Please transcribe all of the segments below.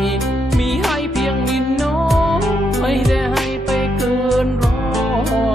มี มีให้เพียงนิดน้อยไม่ได้ให้ไปเกินร้อ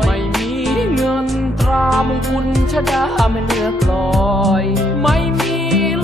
ยไม่มีเงินตรามงคุณชะดาไม่เลือกลอย ไม่มี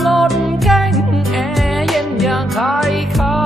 ลดแก้งแอเย็นอย่างใครเขา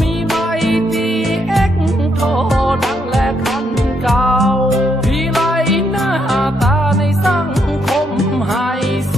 มีไม่ดีเอ็กโทดังและคันเก่าพี่ไรหน้าตาในสังคมไฮโซ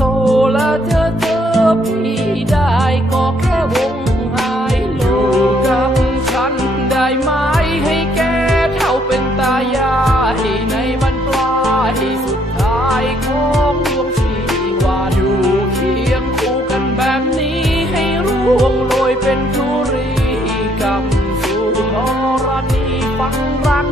และเธอเธอพี่ได้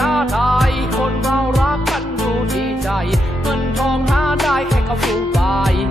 ล่างแค่ประชาไทยคนเรารักกันอยู่ที่ใจ เงินทองหาได้แค่กับสู้ไป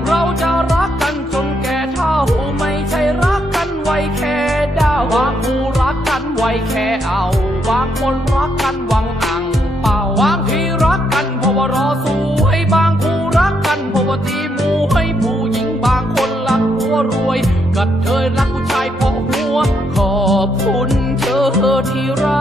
เราจะรักกันจนแก่เท่าไม่ใช่รักกันไว้แค่ดาวบางคู่รักกันไว้แค่เอาบางคนรักกันหวังอังเป่าบางที่รักกันเพราะว่ารอสู้ให้บางคู่รักกันเพราะว่าตีมูให้ผู้หญิงบางคนรักหัวรวยกัดเธอรักผู้ชายเพราะหัวขอบคุณเธอที่รัก